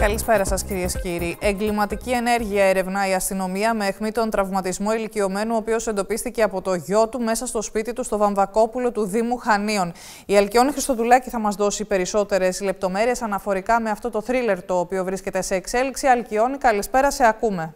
Καλησπέρα σας, κυρίες και κύριοι. Εγκληματική ενέργεια ερευνά η αστυνομία με αιχμή τον τραυματισμό ηλικιωμένου, ο οποίος εντοπίστηκε από το γιο του μέσα στο σπίτι του στο Βαμβακόπουλο του Δήμου Χανίων. Η Αλκιόνη Χριστοδουλάκη θα μας δώσει περισσότερες λεπτομέρειες αναφορικά με αυτό το θρίλερ το οποίο βρίσκεται σε εξέλιξη. Αλκιόνη, καλησπέρα, σε ακούμε.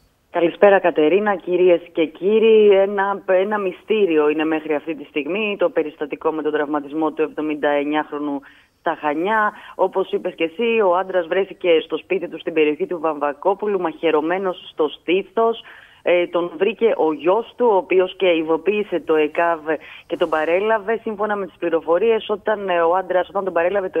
Καλησπέρα Κατερίνα, κυρίες και κύριοι. Ένα, ένα μυστήριο είναι μέχρι αυτή τη στιγμή το περιστατικό με τον τραυματισμό του 79χρονου στα Χανιά. Όπως είπες και εσύ, ο άντρας βρέθηκε στο σπίτι του στην περιοχή του Βαμβακόπουλου, μαχαιρωμένος στο στήθος. Ε, τον βρήκε ο γιος του, ο οποίος και ειδοποίησε το ΕΚΑΒ και τον παρέλαβε. Σύμφωνα με τις πληροφορίες, όταν ε, ο άντρας, όταν τον παρέλαβε το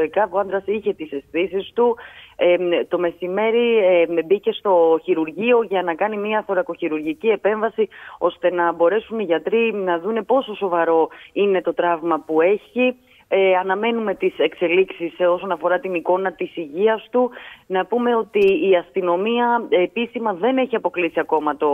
ΕΚΑΒ, ο άντρας είχε τις αισθήσεις του. Ε, το μεσημέρι ε, μπήκε στο χειρουργείο για να κάνει μια θωρακοχειρουργική επέμβαση, ώστε να μπορέσουν οι γιατροί να δούνε πόσο σοβαρό είναι το τραύμα που έχει. Ε, αναμένουμε τις εξελίξεις όσον αφορά την εικόνα της υγείας του. Να πούμε ότι η αστυνομία επίσημα δεν έχει αποκλείσει ακόμα το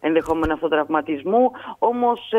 ενδεχόμενο αυτοτραυματισμού, όμως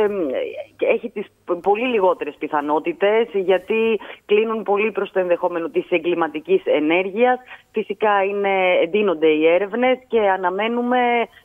έχει τις πολύ λιγότερες πιθανότητες γιατί κλείνουν πολύ προς το ενδεχόμενο της εγκληματικής ενέργειας. Φυσικά είναι, εντείνονται οι έρευνες και αναμένουμε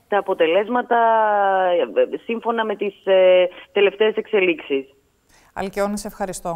τα αποτελέσματα ε, σύμφωνα με τις ε, τελευταίες εξελίξεις. Αλκιόνη, σε ευχαριστώ.